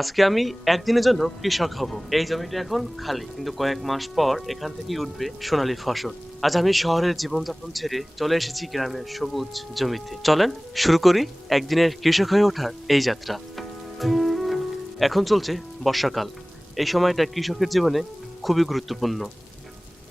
আজকে আমি একদিনের জন্য কৃষক হব। এই জমিটা এখন খালি, কিন্তু কয়েক মাস পর এখান থেকেই উঠবে সোনালী ফসল। আজ আমি শহরের জীবনযাপন ছেড়ে চলে এসেছি গ্রামের সবুজ জমিতে। চলেন, শুরু করি একদিনের কৃষক হয়ে ওঠার এই যাত্রা। এখন চলছে বর্ষাকাল। এই সময়টা কৃষকের জীবনে খুবই গুরুত্বপূর্ণ।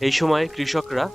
এই সময় কৃষকরা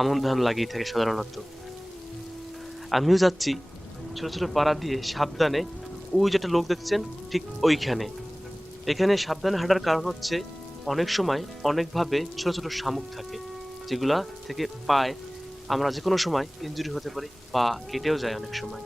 আমন ধান লাগিয়ে থাকে সাধারণত। আমিও যাচ্ছি ছোট ছোট পাড়া দিয়ে সাবধানে ওই যেটা লোক দেখছেন, ঠিক ওইখানে। এখানে সাবধানে হাঁটার কারণ হচ্ছে, অনেক সময় অনেকভাবে ছোট ছোট শামুক থাকে, যেগুলা থেকে পায়, আমরা যে কোনো সময় ইনজুরি হতে পারি বা কেটেও যায় অনেক সময়।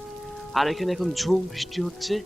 আর এখানে এখন ঝুম, বৃষ্টি হচ্ছে,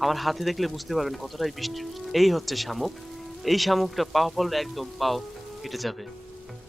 আমার হাতে দেখলে বুঝতে পারবেন কতটাই বৃষ্টি এই হচ্ছে শামুক, এই শামুকটা পাও পড়লে একদম পাও কেটে যাবে।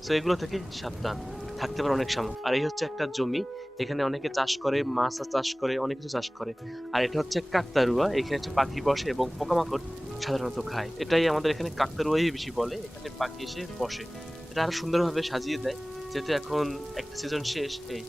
তো এগুলো থেকে সাবধান। থাকতে পারে অনেক শামুক আর এই হচ্ছে একটা জমি, এখানে অনেকে চাষ করে, মাছ চাষ করে, অনেক কিছু চাষ করে। আর এটা হচ্ছে কাকতারুয়া, এখানে হচ্ছে পাখি বসে এবং পোকামাকড় সাধারণত খায়। এটাই আমাদের এখানে কাকতারুয়াই বেশি বলে, এখানে পাখি এসে বসে। এটা আরও সুন্দরভাবে সাজিয়ে দেয়, যেহেতু এখন একটা সিজন শেষ, এই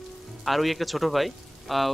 আর ওই একটা ছোট ভাই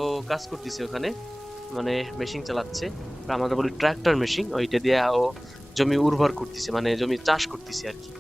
ও কাজ করতেছে ওখানে মানে মেশিন চালাচ্ছে। বা আমরা বলি ট্রাক্টর মেশিন ওইটা দিয়ে ও জমি উর্বর করতেছে মানে জমি চাষ করতেছে আর কি।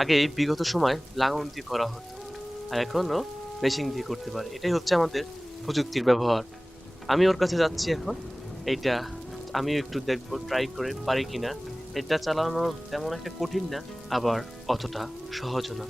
আগে বিগত সময় লাঙল দিয়ে করা হতো, আর এখনও মেশিন দিয়ে করতে পারে। এটাই হচ্ছে আমাদের প্রযুক্তির ব্যবহার। আমি ওর কাছে যাচ্ছি এখন। এইটা আমিও একটু দেখব ট্রাই করে পারি কিনা। এটা চালানো তেমন একটা কঠিন না, আবার অতটা সহজও না।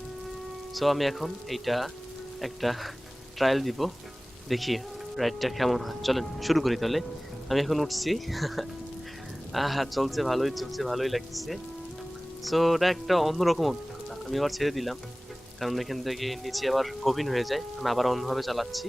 সো আমি এখন এইটা একটা ট্রায়াল দিব দেখি রাইডটা কেমন হয়। চলেন, শুরু করি তাহলে। আমি এখন উঠছি। হ্যাঁ চলছে ভালোই চলছে ভালোই লাগছে সো ওটা একটা অন্যরকম আমি আবার ছেড়ে দিলাম, কারণ এখান থেকে নিচে আবার গভীর হয়ে যায়। আমি আবার অন্যভাবে চালাচ্ছি।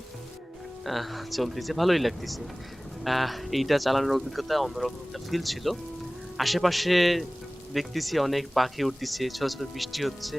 চলতেছে, ভালোই লাগতেছে। এইটা চালানোর অভিজ্ঞতা অন্যরকম একটা ফিল ছিল। আশেপাশে দেখতেছি অনেক পাখি উঠতেছে ছোট ছোট বৃষ্টি হচ্ছে।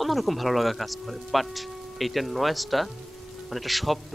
অন্যরকম ভালো লাগা কাজ করে বাট এইটার নয়েজটা মানে একটা শব্দ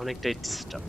অনেকটা ডিস্টার্ব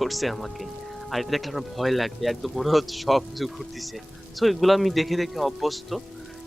করছে আমাকে। আর এটা দেখলে আমার ভয় লাগবে, একদম মনে হচ্ছে সব কিছু ঘুরতেছে। সো এগুলো আমি দেখে দেখে অভ্যস্ত।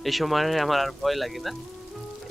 এই সময় আমার আর ভয় লাগে না।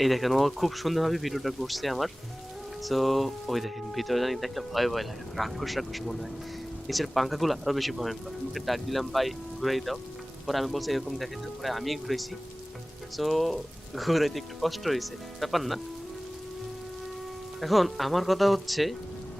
এই দেখেন, ও খুব সুন্দরভাবে ভিডিওটা করছে আমার। তো ওই দেখেন, ভিতরে জানি দেখলে ভয় ভয় লাগে, রাক্ষস রাক্ষস মনে হয়। নিচের পাঙ্খাগুলো আরও বেশি ভয়ঙ্কর। আমি ডাক দিলাম, ভাই, ঘুরাই দাও। পরে আমি বলছি, এরকম দেখে পরে আমি ঘুরেছি তো ঘুরাইতে একটু কষ্ট হয়েছে, ব্যাপার না। এখন আমার কথা হচ্ছে,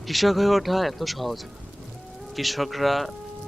কৃষক হয়ে ওঠা এত সহজ না। কৃষকরা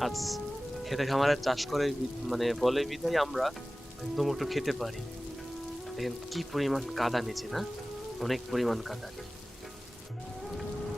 আজ খেতে খামারে চাষ করে মানে বলে বিধায় আমরা দুমুঠো খেতে পারি। দেখেন কি পরিমাণ কাদা নিচে, না? অনেক পরিমাণ কাদা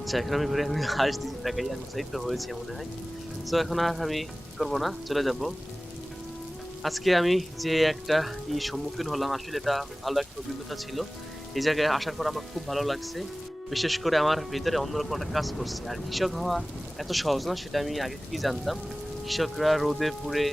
আচ্ছা এখন আমি ঘুরে আমি হাঁস দিচ্ছি তাকাই আমি সেই তো হয়েছে মনে হয়। তো এখন আর আমি করব না? চলে যাব। আজকে আমি যে একটা ই সম্মুখীন হলাম, আসলে এটা ভালো একটা অভিজ্ঞতা ছিল। এই জায়গায় আসার পর আমার খুব ভালো লাগছে। বিশেষ করে আমার ভিতরে অন্যরকম একটা কাজ করছে। আর কৃষক হওয়া এত সহজ না, সেটা আমি আগে থেকেই জানতাম। কৃষকরা রোদে পুড়ে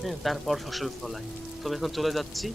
হ্যাঁ তারপর ফসল ফলায়। তবে এখন চলে যাচ্ছি।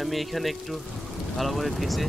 আমি এখানে একটু ভালো করে ভেজে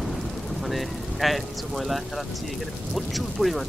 মানে কিছু ময়লা ফেলাচ্ছি। এখানে প্রচুর পরিমাণ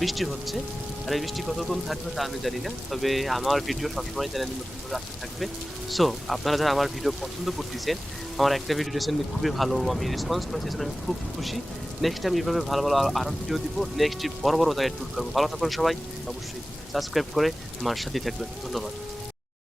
বৃষ্টি হচ্ছে। আর এই বৃষ্টি কতক্ষণ থাকবে তা আমি জানি না। তবে আমার ভিডিও সবসময় চ্যানেলে নতুন করে আসতে থাকবে। সো আপনারা যারা আমার ভিডিও পছন্দ করতেছেন, আমার একটা ভিডিও রিসেন্টলি খুবই ভালো আমি রেসপন্স পেয়েছি আমি খুব খুশি। নেক্সট টাইম এইভাবে ভালো ভালো আরো- আরও ভিডিও দিব নেক্সট বড় বড় জায়গায় ট্যুর করব। ভালো থাকুন সবাই, অবশ্যই সাবস্ক্রাইব করে আমার সাথেই থাকবেন। ধন্যবাদ।